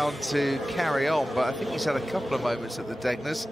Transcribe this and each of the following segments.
to carry on, but I think he's had a couple of moments at the Degners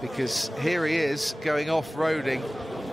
because here he is going off-roading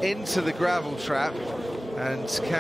into the gravel trap and carrying